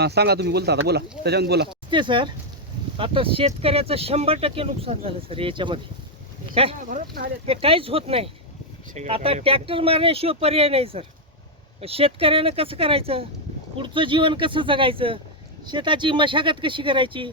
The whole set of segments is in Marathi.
हां सांगा तुम्ही बोलता आता बोला. त्याच्यामध्ये बोला. ते सर. आता शेतकऱ्याचं शंभर टक्के नुकसान झालं सर याच्यामध्ये. काय? हे काहीच होत नाही. आता ट्रॅक्टर मारण्याशिवाय पर्याय नाही सर. शेतकऱ्यानं कसं करायचं? पुढचं जीवन कसं जगायचं? शेताची मशागत कशी करायची?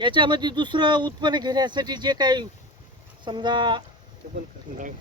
याच्यामध्ये दुसरं उत्पन्न घेण्यासाठी जे काही समजा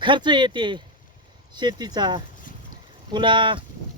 खर्च येते शेतीचा पुन्हा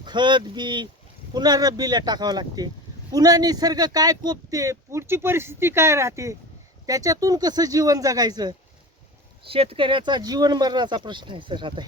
खत बी पुन्हा रब्बीला टाकावं लागते. पुन्हा निसर्ग काय कोपते? पुढची परिस्थिती काय राहते? त्याच्यातून कसं जीवन जगायचं? शेतकऱ्याचा जीवन मरणाचा प्रश्न आहे सर आता.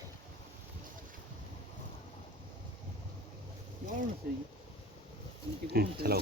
हं, चला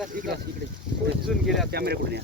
ओके गेल्या कॅमेऱ्याकडून या.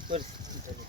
परिस्थिती. झाली.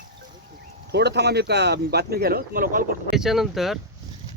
थोडं थांबा मी का बातमी घ्यालो तुम्हाला कॉल करतो. त्याच्यानंतर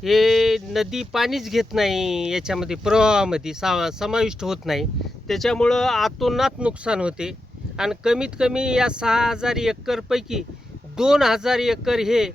हे नदी पाणीच घेत नाही याच्यामध्ये प्रवाहामध्ये सा समाविष्ट होत नाही. त्याच्यामुळं आतोनात नुकसान होते. आणि कमीत कमी या सहा हजार एकरपैकी दोन हजार एकर हे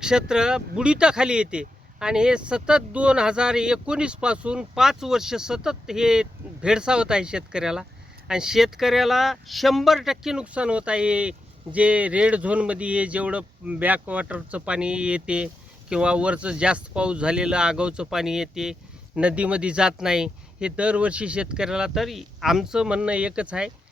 क्षेत्र बुडिताखाली येते. आणि हे सतत दोन हजार एकोणीसपासून पाच वर्ष सतत हे भेडसावत आहे शेतकऱ्याला. आणि शेतकऱ्याला शंभर टक्के नुकसान होत आहे. जे रेड झोनमध्ये हे जेवढं बॅकवॉटरचं पाणी येते किंवा वरचं जास्त पाऊस झालेलं आगाऊचं पाणी येते नदीमध्ये जात नाही हे दरवर्षी शेतकऱ्याला तर आमचं म्हणणं एकच आहे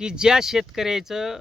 की ज्या शेतकऱ्याचं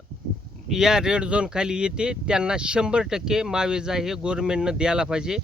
या रेड झोनखाली येते त्यांना शंभर टक्के मावेजा हे गोरमेंटनं द्यायला पाहिजे.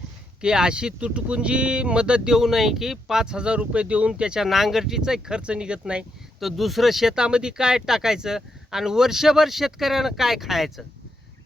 की अशी तुटपुंजी मदत देऊ नये की पाच हजार रुपये देऊन त्याच्या नांगरटीचाही खर्च निघत नाही. तर दुसरं शेतामध्ये काय टाकायचं आणि वर्षभर शेतकऱ्यानं काय खायचं?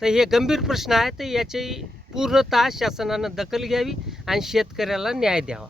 तर हे गंभीर प्रश्न आहे. तर याची पूर्णतः शासनानं दखल घ्यावी आणि शेतकऱ्याला न्याय द्यावा.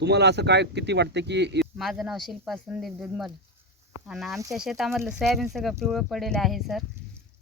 तुम्हाला असं काय किती वाटतं की माझं नाव शिल्पा संदीप दुधमल. आणि आमच्या शेतामधलं सोयाबीन सगळं पिवळं पडलेलं आहे सर.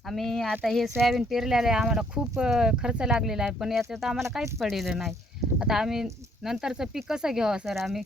आम्ही आता हे सोयाबीन पेरलेलं आहे आम्हाला खूप खर्च लागलेला आहे पण याच्यात आम्हाला काहीच पडलेलं नाही. आता आम्ही नंतरचं पीक कसं घ्यावं सर आम्ही?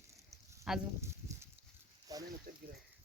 अजून?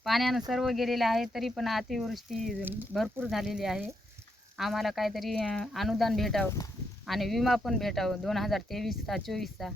पाण्यानं सर्व गेलेलं आहे तरी पण अतिवृष्टी भरपूर झालेली आहे. आम्हाला काहीतरी अनुदान भेटावं आणि विमा पण भेटावं दोन हजार तेवीसचा चोवीसचा.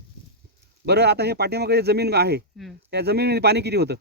बरं आता हे पाठीमागे जमीन आहे. त्या जमिनीमध्ये पाणी किती होतं?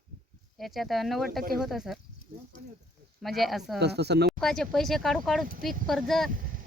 याच्यात नव्वद टक्के होतं सर. म्हणजे असं तसं तसं नऊ लोकांचे पैसे काढू काढू पीक कर्ज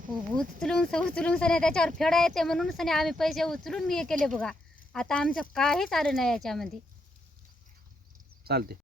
उचलून स- उचलून सने त्याच्यावर फेडा येते म्हणून सने आम्ही पैसे उचलून हे केले बघा. आता आमचं काहीच आलं नाही याच्यामध्ये. चालते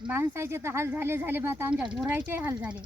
माणसाचे तर हाल झाले झाले मग आता आमच्या ढोरायचे हाल झाले.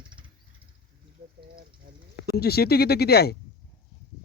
तुमची शेती किती किती आहे?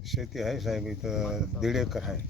शेती आहे साहेब इथं दीड एकर आहे.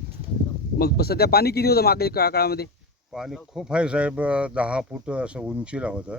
मग सध्या पाणी किती होतं मागच्या का- काळामध्ये? पाणी खूप आहे साहेब. दहा फूट असं उंचीला होतं.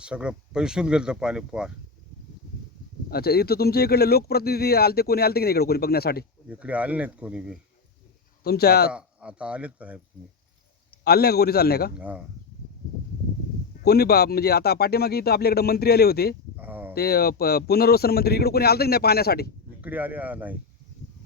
सगळं पैसून गेलं पाणी पार. अच्छा इथं तुमच्या इकडले लोकप्रतिनिधी आलते कोणी आलते की नाही इकडे कोणी बघण्यासाठी? इकडे आले नाहीत कोणी बी. तुमच्या आता आता आलेत साहेब तुम्ही. आले नाही का कोणी चालले का? हा. कोणी बा म्हणजे आता पाठीमागे इथं आपल्याकडे मंत्री आले होते. हा. ते अ, प- पुनर्वसन मंत्री इकडे कोणी आलं की नाही पाहण्यासाठी? इकडे आले हा, नाही.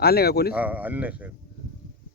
आले नाही का कोणी हा आले नाही साहेब.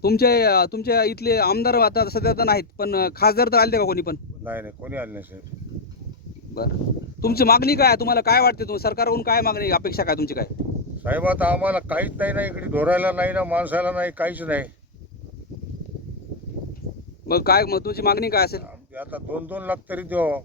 तुमच्या तुमच्या इथले आमदार आता सध्या तर नाहीत पण खासदार तर आले का कोणी पण? नाही नाही कोणी आले नाही साहेब. बरं. तुमची मागणी काय आहे? तुम्हाला काय वाटते? तुम्ही सरकारकडून काय मागणी अपेक्षा काय तुमची काय? साहेब आता आम्हाला काहीच नाही ना इकडे ढोरायला नाही ना माणसाला नाही काहीच नाही. मग काय मग तुमची मागणी काय असेल? आमचे आता दोन दोन लाख तरी द्यावं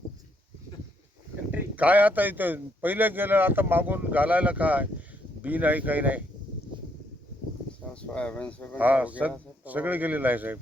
काय आता इथं पहिलं गेलं आता मागून घालायला काय? बी नाही काही नाही. हा सग- सगळं गेलेलं आहे साहेब.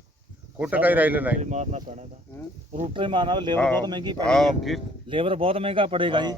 खोटं काही राहिलं नाही. मारना पड़ना था रूटर मारना लेबर बहुत महंगी हाँ, पड़ी फिर लेबर बहुत महंगा पड़ेगा ही.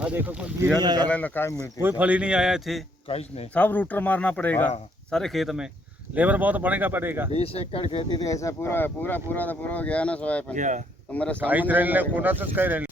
हाँ, देखो कोई भी बियाणं नहीं आया। घालायला काय मिळते? कोई फल नहीं आया थे काहीच नाही. सब रूटर मारना पड़ेगा हाँ। सारे खेत में। लेबर बहुत बढ़ेगा पड़ेगा बीस एकड़ खेती थी ऐसा पूरा पूरा पूरा तो पूरा हो गया ना सोयाबीन। क्या तुम्हारा काहीच सामान राहिलं नाही कोणाचंच काही राहिलं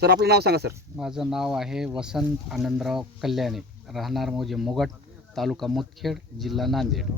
सर आपलं नाव सांगा सर. माझं नाव आहे वसंत आनंदराव कल्याणी. राहणार मौजे मुगट. तालुका मुदखेड जिल्हा नांदेड.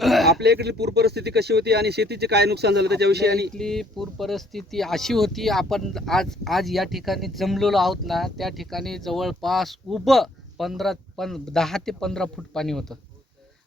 आपल्या इकडली पूर परिस्थिती कशी होती आणि शेतीचे काय नुकसान झालं त्याच्याविषयी आणि इथली पूर परिस्थिती अशी होती आपण आज आज या ठिकाणी जमलेलो आहोत ना त्या ठिकाणी जवळपास उभं पंधरा पं दहा ते पंधरा फूट पाणी होतं.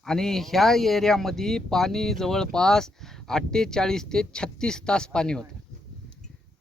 आणि ह्या एरियामध्ये पाणी जवळपास अठ्ठेचाळीस ते छत्तीस तास पाणी होतं.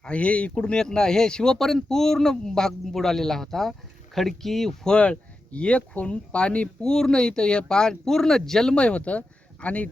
हे इकडून एक ना हे शिवपर्यंत पूर्ण भाग बुडालेला होता. खडकी फळ एक होऊन पाणी पूर्ण इथं हे पा पूर्ण जलमय होतं. आणि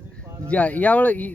ज्या यावेळी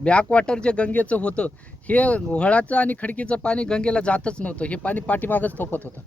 बॅकवॉटर जे गंगेचं होतं हे व्हळाचं आणि खडकीचं पाणी गंगेला जातच नव्हतं. हे पाणी पाठीमागच थोपत होतं.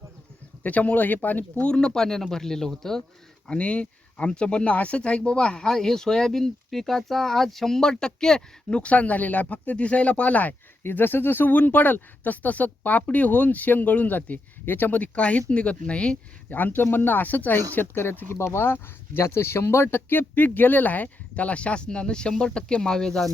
त्याच्यामुळं हे पाणी पूर्ण पाण्यानं भरलेलं होतं. आणि आमचं म्हणणं असंच आहे की बाबा हा हे सोयाबीन पिकाचा आज शंभर टक्के नुकसान झालेलं आहे. फक्त दिसायला पाला आहे. जसं जसं ऊन पडल तसं तसं पापडी होऊन शेंग गळून जाते. याच्यामध्ये काहीच निघत नाही. आमचं म्हणणं असंच आहे शेतकऱ्याचं की बाबा ज्याचं शंभर टक्के पीक गेलेलं आहे त्याला शासनानं शंभर टक्के मावेजा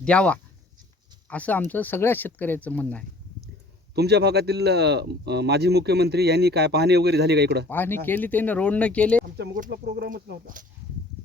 द्यावा. असं आमचं सगळ्या शेतकऱ्याचं म्हणणं आहे. तुमच्या भागातील अ, माजी मुख्यमंत्री यांनी काय पाहणी वगैरे झाली का इकडं? पाहणी केली त्यानं रोडनं केले. आमच्या मुकुटला प्रोग्रामच नव्हता.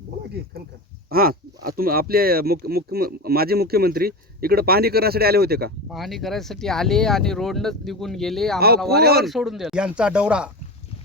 बोला की खनखन हां तुम आपले मुख्य मुख्य माजी मुख्यमंत्री इकडं पाहणी करण्यासाठी आले होते का? पाहणी करायसाठी आले आणि रोडनंच निघून गेले. आम्हाला कोण? वाऱ्यावर सोडून दिलं यांचा दौरा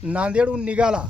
नांदेडहून निघाला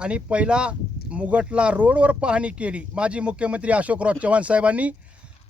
आणि पहिला मुगटला रोडवर पाहणी केली माजी मुख्यमंत्री अशोकराव चव्हाण साहेबांनी.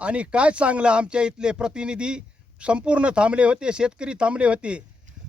आणि काय चांगलं आमच्या इथले प्रतिनिधी? संपूर्ण थांबले होते शेतकरी थांबले होते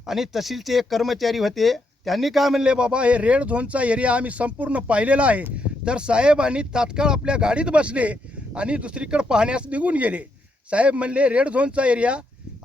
आणि तहसीलचे एक कर्मचारी होते. त्यांनी काय म्हणले बाबा हे रेड झोनचा एरिया आम्ही संपूर्ण पाहिलेला आहे. तर साहेबांनी तात्काळ आपल्या गाडीत बसले आणि दुसरीकडे पाहण्यास निघून गेले. साहेब म्हणले रेड झोनचा एरिया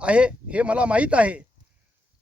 आहे हे मला माहीत आहे.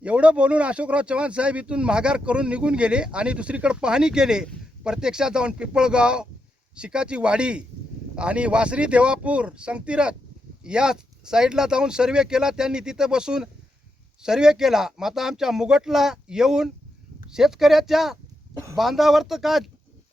एवढं बोलून अशोकराव चव्हाण साहेब इथून माघार करून निघून गेले आणि दुसरीकडे पाहणी केले. प्रत्यक्षात जाऊन पिपळगाव शिकाची वाडी आणि वासरी देवापूर संगतीरथ या साईडला जाऊन सर्वे केला त्यांनी तिथं बसून सर्वे केला. मग आता आमच्या मुगटला येऊन शेतकऱ्याच्या बांधावर तर का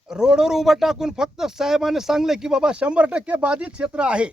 रोडवर उभं टाकून फक्त साहेबांनी सांगलं की बाबा शंभर टक्के बाधित क्षेत्र आहे.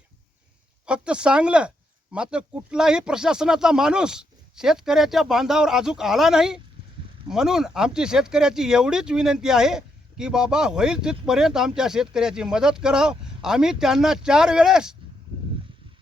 फक्त सांगलं. मात्र कुठलाही प्रशासनाचा माणूस शेतकऱ्याच्या बांधावर अजून आला नाही. म्हणून आमची शेतकऱ्याची एवढीच विनंती आहे की बाबा होईल तिथपर्यंत आमच्या शेतकऱ्याची मदत करावं. आम्ही त्यांना चार वेळेस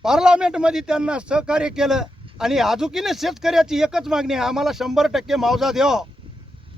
पार्लमेंटमध्ये त्यांना सहकार्य केलं आणि आजुकीने शेतकऱ्याची एकच मागणी आहे आम्हाला शंभर टक्के मावजा द्यावा.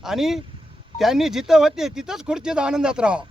आणि त्यांनी जिथं होते तिथंच खुर्चीत आनंदात राहावं.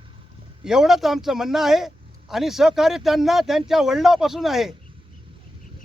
एवढंच आमचं म्हणणं आहे आणि सहकार्य त्यांना त्यांच्या वडिलापासून आहे.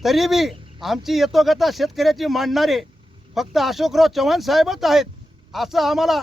तरी बी आमची यथोगता शेतकऱ्याची मांडणारे फक्त अशोकराव चव्हाण साहेबच आहेत असा आम्हाला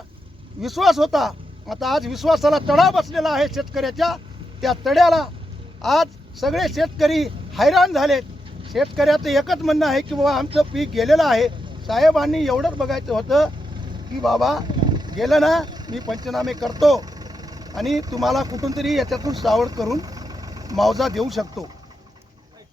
विश्वास होता. आता आज विश्वासाला तडा बसलेला आहे शेतकऱ्याच्या. त्या तड्याला आज सगळे शेतकरी हैराण झालेत. शेतकऱ्याचं एकच म्हणणं आहे की बाबा आमचं पीक गेलेलं आहे. साहेबांनी एवढंच बघायचं होतं की बाबा गेलं ना मी पंचनामे करतो आणि तुम्हाला कुठून तरी याच्यातून सावड करून मावजा देऊ शकतो.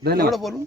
धन्यवाद. एवढं बोलून